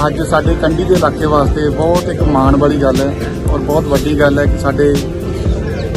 ਅੱਜ ਸਾਡੇ ਕੰਢੀ ਦੇ ਇਲਾਕੇ ਵਾਸਤੇ ਬਹੁਤ ਇੱਕ ਮਾਣ ਵਾਲੀ ਗੱਲ ਹੈ ਔਰ ਬਹੁਤ ਵੱਡੀ ਗੱਲ ਹੈ ਕਿ ਸਾਡੇ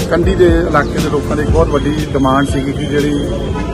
ਕੰਢੀ ਦੇ ਇਲਾਕੇ ਦੇ ਲੋਕਾਂ ਦੀ ਬਹੁਤ ਵੱਡੀ ਡਿਮਾਂਡ ਸੀਗੀ ਕਿ ਜਿਹੜੀ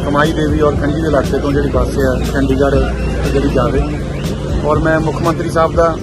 ਕਮਾਈ ਦੇਵੀ ਔਰ ਕੰਢੀ ਦੇ ਇਲਾਕੇ ਤੋਂ ਜਿਹੜੀ ਬੱਸ ਹੈ, ਚੰਡੀਗੜ੍ਹ ਜਿਹੜੀ ਜਾਵੇ ਔਰ ਮੈਂ ਮੁੱਖ ਮੰਤਰੀ ਸਾਹਿਬ ਦਾ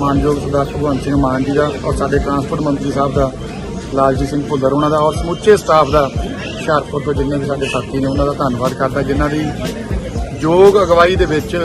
ਮਾਨਯੋਗ ਸਰਦਾਰ ਭਗਵੰਤ ਸਿੰਘ ਮਾਨ ਜੀ ਦਾ ਔਰ ਸਾਡੇ ਟਰਾਂਸਪੋਰਟ ਮੰਤਰੀ ਸਾਹਿਬ ਦਾ ਲਾਲਜੀਤ ਸਿੰਘ ਭੁੱਲਰ, ਉਹਨਾਂ ਦਾ ਔਰ ਸਮੁੱਚੇ ਸਟਾਫ ਦਾ ਹੁਸ਼ਿਆਰਪੁਰ ਤੋਂ ਜਿੰਨੇ ਵੀ ਸਾਡੇ ਸਾਥੀ ਨੇ, ਉਹਨਾਂ ਦਾ ਧੰਨਵਾਦ ਕਰਦਾ, ਜਿਨ੍ਹਾਂ ਦੀ ਯੋਗ ਅਗਵਾਈ ਦੇ ਵਿੱਚ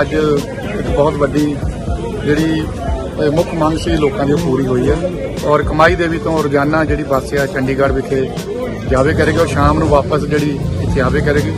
ਅੱਜ ਇੱਕ ਬਹੁਤ ਵੱਡੀ ਜਿਹੜੀ ਮੁੱਖ ਮੰਗ ਸੀ ਲੋਕਾਂ ਦੀ ਉਹ ਪੂਰੀ ਹੋਈ ਹੈ। ਔਰ ਕਮਾਈ ਦੇਵੀ ਤੋਂ ਰੋਜ਼ਾਨਾ ਜਿਹੜੀ ਬੱਸ ਆ ਚੰਡੀਗੜ੍ਹ ਵਿਖੇ ਜਾਵੇ ਕਰੇਗੀ ਔਰ ਸ਼ਾਮ ਨੂੰ ਵਾਪਸ ਜਿਹੜੀ ਇੱਥੇ ਆਵੇ ਕਰੇਗੀ।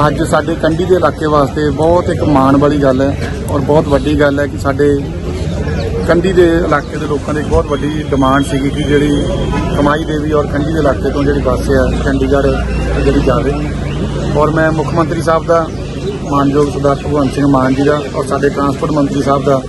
ਅੱਜ ਸਾਡੇ ਕੰਢੀ ਦੇ ਇਲਾਕੇ ਵਾਸਤੇ ਬਹੁਤ ਇੱਕ ਮਾਣ ਵਾਲੀ ਗੱਲ ਹੈ ਔਰ ਬਹੁਤ ਵੱਡੀ ਗੱਲ ਹੈ ਕਿ ਸਾਡੇ ਕੰਢੀ ਦੇ ਇਲਾਕੇ ਦੇ ਲੋਕਾਂ ਦੀ ਬਹੁਤ ਵੱਡੀ ਡਿਮਾਂਡ ਸੀਗੀ ਕਿ ਜਿਹੜੀ ਕਮਾਈ ਦੇਵੀ ਔਰ ਕੰਢੀ ਦੇ ਇਲਾਕੇ ਤੋਂ ਜਿਹੜੀ ਬੱਸ ਹੈ, ਚੰਡੀਗੜ੍ਹ ਤੇ ਜਿਹੜੀ ਜਾਵੇ ਔਰ ਮੈਂ ਮੁੱਖ ਮੰਤਰੀ ਸਾਹਿਬ ਦਾ ਮਾਨਯੋਗ ਸਰਦਾਰ ਭਗਵੰਤ ਸਿੰਘ ਮਾਨ ਜੀ ਦਾ ਔਰ ਸਾਡੇ ਟਰਾਂਸਪੋਰਟ ਮੰਤਰੀ ਸਾਹਿਬ ਦਾ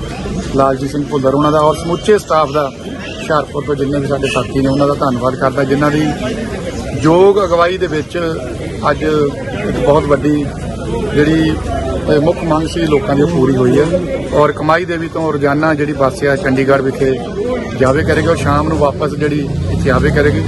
ਲਾਲਜੀਤ ਸਿੰਘ ਭੁੱਲਰ ਉਹਨਾਂ ਦਾ ਔਰ ਸਮੁੱਚੇ ਸਟਾਫ ਦਾ ਹੁਸ਼ਿਆਰਪੁਰ ਤੋਂ ਜਿੰਨੇ ਵੀ ਸਾਡੇ ਸਾਥੀ ਨੇ ਉਹਨਾਂ ਦਾ ਧੰਨਵਾਦ ਕਰਦਾ, ਜਿਨ੍ਹਾਂ ਦੀ ਯੋਗ ਅਗਵਾਈ ਦੇ ਵਿੱਚ ਅੱਜ ਇੱਕ ਬਹੁਤ ਵੱਡੀ ਜਿਹੜੀ ਮੁੱਖ ਮੰਗ ਸੀ ਲੋਕਾਂ ਦੀ ਪੂਰੀ ਹੋਈ ਹੈ। ਔਰ ਕਮਾਈ ਦੇਵੀ ਤੋਂ ਰੋਜ਼ਾਨਾ ਜਿਹੜੀ ਬੱਸ ਆ ਚੰਡੀਗੜ੍ਹ ਵਿਖੇ ਜਾਵੇ ਕਰੇਗੀ ਔਰ ਸ਼ਾਮ ਨੂੰ ਵਾਪਸ ਜਿਹੜੀ ਇੱਥੇ ਆਵੇ ਕਰੇਗੀ।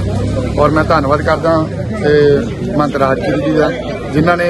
ਔਰ ਮੈਂ ਧੰਨਵਾਦ ਕਰਦਾ ਅ, ਮੰਤ ਜੀ ਦਾ ਜਿਨ੍ਹਾਂ ਨੇ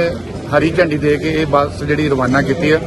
ਹਰੀ ਝੰਡੀ ਦੇ ਕੇ ਇਹ ਬੱਸ ਜਿਹੜੀ ਰਵਾਨਾ ਕੀਤੀ ਹੈ।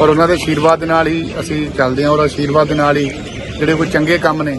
ਔਰ ਉਹਨਾਂ ਦੇ ਆਸ਼ੀਰਵਾਦ ਦੇ ਨਾਲ ਹੀ ਅਸੀਂ ਚੱਲਦੇ ਹਾਂ ਔਰ ਆਸ਼ੀਰਵਾਦ ਦੇ ਨਾਲ ਹੀ ਜਿਹੜੇ ਕੋਈ ਚੰਗੇ ਕੰਮ ਨੇ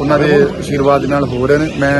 ਉਹਨਾਂ ਦੇ ਆਸ਼ੀਰਵਾਦ ਦੇ ਨਾਲ ਹੋ ਰਹੇ ਨੇ। ਮੈਂ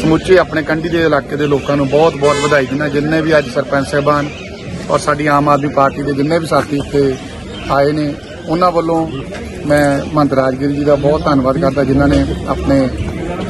ਸਮੁੱਚੇ ਆਪਣੇ ਕੰਢੀ ਦੇ ਇਲਾਕੇ ਦੇ ਲੋਕਾਂ ਨੂੰ ਬਹੁਤ ਬਹੁਤ ਵਧਾਈ ਦਿੰਦਾ। ਜਿੰਨੇ ਵੀ ਅੱਜ ਸਰਪੰਚ ਸਾਹਿਬਾਨ ਔਰ ਸਾਡੀ ਆਮ ਆਦਮੀ ਪਾਰਟੀ ਦੇ ਜਿੰਨੇ ਵੀ ਸਾਥੀ ਇੱਥੇ ਆਏ ਨੇ, ਉਹਨਾਂ ਵੱਲੋਂ ਮੈਂ ਮੰਤ ਰਾਜਗੀਰ ਜੀ ਦਾ ਬਹੁਤ ਧੰਨਵਾਦ ਕਰਦਾ, ਜਿਨ੍ਹਾਂ ਨੇ ਆਪਣੇ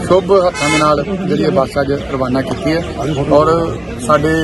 ਸ਼ੁਭ ਹੱਥਾਂ ਦੇ ਨਾਲ ਜਿਹੜੀ ਇਹ ਬੱਸ ਅੱਜ ਰਵਾਨਾ ਕੀਤੀ ਹੈ। ਔਰ ਸਾਡੇ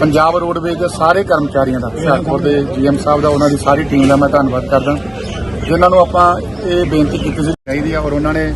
ਪੰਜਾਬ ਰੋਡਵੇਜ਼ ਦੇ ਸਾਰੇ ਕਰਮਚਾਰੀਆਂ ਦਾ, ਹੁਸ਼ਿਆਰਪੁਰ ਦੇ ਜੀਐਮ ਸਾਹਿਬ ਦਾ, ਉਹਨਾਂ ਦੀ ਸਾਰੀ ਟੀਮ ਦਾ ਮੈਂ ਧੰਨਵਾਦ ਕਰਦਾ। ਜਿਨ੍ਹਾਂ ਨੂੰ ਆਪਾਂ ਇਹ ਬੇਨਤੀ ਕੀਤੀ ਸੀ, ਚਾਹੀਦੀ ਆ ਔਰ ਉਹਨਾਂ ਨੇ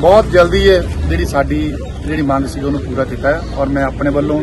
ਬਹੁਤ ਜਲਦੀ ਇਹ ਜਿਹੜੀ ਸਾਡੀ ਜਿਹੜੀ ਮੰਗ ਸੀ ਉਹਨੂੰ ਪੂਰਾ ਕੀਤਾ ਹੈ ਔਰ ਮੈਂ ਆਪਣੇ ਵੱਲੋਂ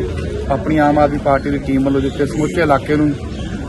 ਆਪਣੀ ਆਮ ਆਦਮੀ ਪਾਰਟੀ ਦੀ ਟੀਮ ਵੱਲੋਂ ਦਿੱਤੇ ਸਮੁੱਚੇ ਇਲਾਕੇ ਨੂੰ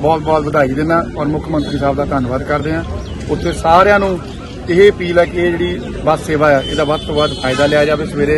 ਬਹੁਤ ਬਹੁਤ ਵਧਾਈ ਦਿੰਦਾ ਔਰ ਮੁੱਖ ਮੰਤਰੀ ਸਾਹਿਬ ਦਾ ਧੰਨਵਾਦ ਕਰਦੇ ਹਾਂ। ਉੱਥੇ ਸਾਰਿਆਂ ਨੂੰ ਇਹ ਅਪੀਲ ਹੈ ਕਿ ਇਹ ਜਿਹੜੀ ਬੱਸ ਸੇਵਾ ਹੈ ਇਹਦਾ ਵੱਧ ਤੋਂ ਵੱਧ ਫਾਇਦਾ ਲਿਆ ਜਾਵੇ। ਸਵੇਰੇ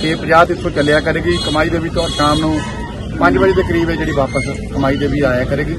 6:50 ਤੇ ਇੱਥੋਂ ਚੱਲਿਆ ਕਰੇਗੀ ਕਮਾਈ ਦੇ ਵੀ ਤੋਂ ਸ਼ਾਮ ਨੂੰ 5 ਵਜੇ ਦੇ ਕਰੀਬ ਇਹ ਜਿਹੜੀ ਵਾਪਸ ਕਮਾਈ ਦੇ ਵੀ ਆਇਆ ਕਰੇਗੀ।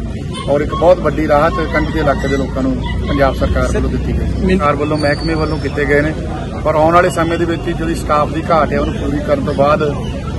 ਔਰ ਇੱਕ ਬਹੁਤ ਵੱਡੀ ਰਾਹਤ ਕੰਢੀ ਦੇ ਇਲਾਕੇ ਦੇ ਲੋਕਾਂ ਨੂੰ ਪੰਜਾਬ ਸਰਕਾਰ ਵੱਲੋਂ ਦਿੱਤੀ ਗਈ। ਸਰਕਾਰ ਵੱਲੋਂ ਮਹਿਕਮੇ ਵੱਲੋਂ ਕੀਤੇ ਗਏ ਨੇ। ਪਰ ਆਉਣ ਵਾਲੇ ਸਮੇਂ ਦੇ ਵਿੱਚ ਜਿਹੜੀ ਸਟਾਫ ਦੀ ਘਾਟ ਹੈ ਉਹਨੂੰ ਪੂਰੀ ਕਰਨ ਤੋਂ ਬਾਅਦ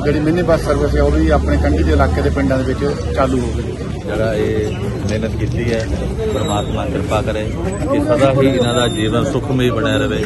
ਜਿਹੜੀ ਮਿੰਨੀ ਬੱਸ ਸਰਵਿਸ ਹੈ ਉਹ ਵੀ ਆਪਣੇ ਕੰਢੀ ਦੇ ਇਲਾਕੇ ਦੇ ਪਿੰਡਾਂ ਦੇ ਵਿੱਚ ਚਾਲੂ ਹੋਵੇਗੀ ਜਿਹੜਾ ਇਹ ਮਿਹਨਤ ਕੀਤੀ ਹੈ ਪਰਮਾਤਮਾ ਕਿਰਪਾ ਕਰੇ ਕਿ ਸਦਾ ਹੀ ਇਹਨਾਂ ਦਾ ਜੀਵਨ ਸੁਖਮਈ ਬਣਿਆ ਰਵੇ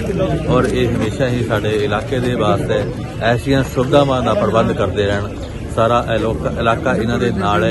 ਔਰ ਇਹ ਹਮੇਸ਼ਾ ਹੀ ਸਾਡੇ ਇਲਾਕੇ ਦੇ ਵਾਸਤੇ ਐਸੀਆਂ ਸੁਵਿਧਾਵਾਂ ਦਾ ਪ੍ਰਬੰਧ ਕਰਦੇ ਰਹਿਣ। ਸਾਰਾ ਇਹ ਲੋਕ ਇਲਾਕਾ ਇਹਨਾਂ ਦੇ ਨਾਲ ਹੈ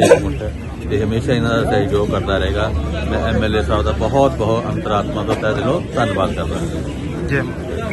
ਤੇ ਹਮੇਸ਼ਾ ਇਹਨਾਂ ਦਾ ਸਹਿਯੋਗ ਕਰਦਾ ਰਹੇਗਾ। ਮੈਂ ਐਮਐਲਏ ਸਾਹਿਬ ਦਾ ਬਹੁਤ ਬਹੁਤ ਅੰਤਰਾਤਮਾ ਤੋਂ ਤਹਿ ਦਿਲੋਂ ਧੰਨਵਾਦ ਕਰਦਾ ਹਾਂ। ਜੈ।